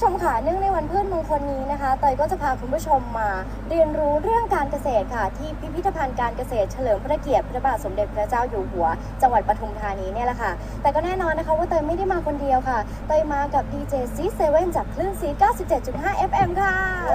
ผู้ชมค่ะเนื่องในวันพืชมงคลนี้นะคะเตยก็จะพาคุณผู้ชมมา เรียนรู้เรื่องการเกษตรค่ะ ที่พิพิธภัณฑ์การเกษตรเฉลิมพระเกียรติพระบาทสมเด็จพระเจ้าอยู่หัว จังหวัดปทุมธานีเนี่ยแหละค่ะ แต่ก็แน่นอนนะคะว่าเตยไม่ได้มาคนเดียวค่ะ เตยมากับดีเจซีเซเว่นจากคลื่นซี97.5 FM ค่ะ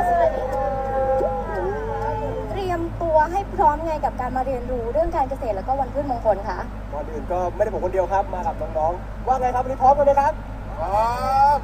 สวัสดีค่ะเตรียมตัวให้พร้อมไงกับการมาเรียนรู้เรื่องการเกษตรแล้วก็วันพืชมงคลค่ะก่อนอื่นก็ไม่ได้ผมคนเดียวครับมากับน้องๆว่าไงครับวันนี้พร้อมกันไหมครับพร้อม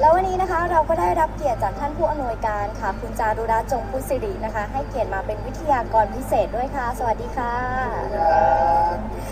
แล้ววันนี้นะคะเราก็ได้รับเกียรติจากท่านผู้อำนวยการค่ะ คุณจารุรัตน์จงพุทธสิรินะคะ ให้เกียรติมาเป็นวิทยากรพิเศษด้วยค่ะ สวัสดีค่ะ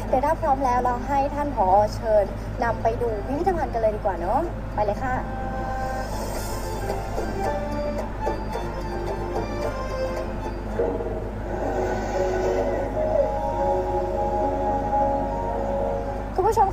เดี๋ยวถ้าพร้อมแล้วเราให้ท่านผอเชิญนำไปดูพิพิธภัณฑ์กันเลยดีกว่าเนาะไปเลยค่ะ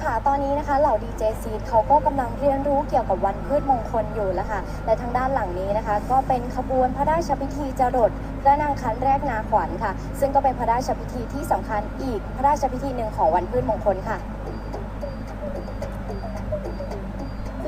คุณผู้ชมค่ะ ตอนนี้นะคะเหล่าดีเจซีดเขาก็กำลังเรียนรู้เกี่ยวกับวันพืชมงคลอยู่แล้วค่ะ และทางด้านหลังนี้นะคะ ก็เป็นขบวนพระราชพิธีจรดพระนางคันแรกนาขวัญค่ะ ซึ่งก็เป็นพระราชพิธีที่สำคัญอีกพระราชพิธีหนึ่งของวันพืชมงคลค่ะ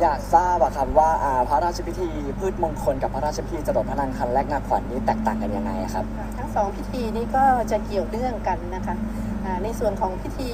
อยากทราบอะครับว่าอ่าพระราชพิธีพืชมงคลกับพระราชพิธีจรดพระนางคันแรกนาขวัญนี้แตกต่างกันยังไงอะครับค่ะทั้งสองพิธีนี้ก็จะเกี่ยวเนื่องกันนะคะอ่าในส่วนของพิธี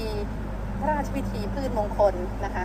พระราชพิธีพืชมงคลนะคะ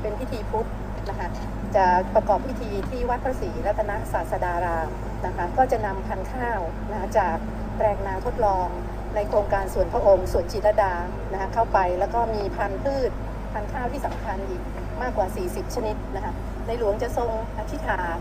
เป็นพิธีพุทธนะคะ จะประกอบพิธีที่วัดพระศรีรัตนศาสดารามนะคะ ก็จะนำพันธุ์ข้าวนะคะจากแปลงนาทดลอง ในโครงการสวนพระองค์สวนจิตรดานะคะเข้าไปแล้วก็มีพันธุ์พืชพันธุ์ข้าวที่สำคัญอีกมากกว่า 40 ชนิดนะคะในหลวงจะทรงอธิษฐาน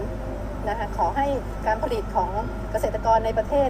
นะคะขอให้การผลิตของเกษตรกรในประเทศ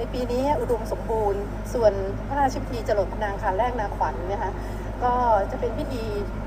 ในปีนี้อุดมสมบูรณ์ ส่วนพระราชพิธีจรดนางคาแรกนาขวัญเนี่ยนะคะก็จะเป็นพิธี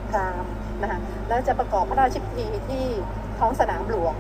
พราหมณ์นะคะแล้วจะประกอบพระราชพิธีที่ท้องสนามหลวง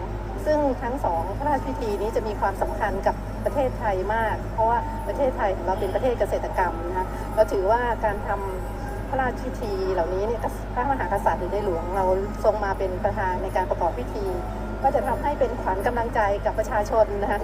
ซึ่งทั้งสองพระราชพิธีนี้จะมีความสำคัญกับประเทศไทยมาก เพราะว่าประเทศไทยของเราเป็นประเทศเกษตรกรรมนะคะเราถือว่าการทำพระราชพิธีเหล่านี้เนี่ยพระมหากษัตริย์หรือในหลวงเราทรงมาเป็นประธานในการประกอบพิธี ก็จะทำให้เป็นขวัญกำลังใจกับประชาชนนะคะ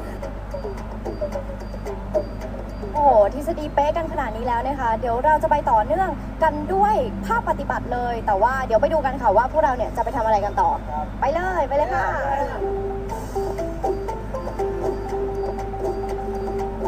ทฤษฎีเป๊ะกันขนาดนี้แล้วนะคะ เดี๋ยวเราจะไปต่อเนื่องกันด้วยภาคปฏิบัติเลย แต่ว่าเดี๋ยวไปดูกันค่ะว่าพวกเราเนี่ยจะไปทำอะไรกันต่อ ไปเลยไปเลยค่ะ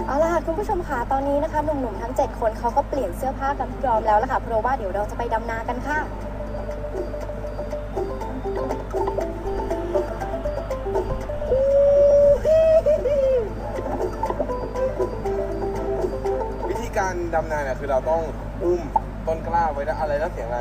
เอาล่ะคุณผู้ชมค่ะตอนนี้นะคะหนุ่มๆทั้ง 7 คนเขาก็เปลี่ยนเสื้อผ้ากันพร้อมแล้วล่ะค่ะเพราะว่าเดี๋ยวเราจะไปดำนากันค่ะ ดำนาเนี่ยคือเราต้องอุ้มต้นกล้าไว้ด้านอะไรนะเสียงอะไร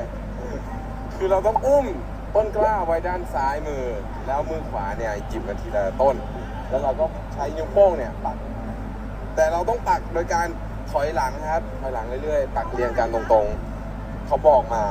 คือเราต้องอุ้มต้นกล้าไว้ด้านซ้ายมือ แล้วมือขวาเนี่ยหยิบมันทีละต้น แล้วเราก็ใช้นิ้วโป้งเนี่ยปัก แต่เราต้องปักโดยการถอยหลังครับถอยหลังเรื่อยๆปักเรียงกันตรงๆ เขาบอกมา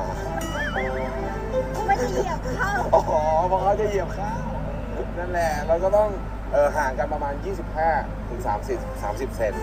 ไม่เหยียบเข้าอ๋อเพราะเขาจะเหยียบข้าวนั่นแหละเราก็ต้องเออห่างกันประมาณ 25ถึง30 30 เซน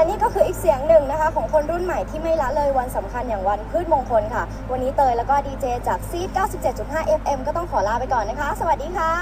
และนี่ก็คืออีกเสียงหนึ่งนะคะ ของคนรุ่นใหม่ที่ไม่ละเลยวันสำคัญอย่างวันพืชมงคลค่ะ วันนี้เตยแล้วก็ดีเจจากซีด97.5 FM ก็ต้องขอลาไปก่อนนะคะ สวัสดีค่ะ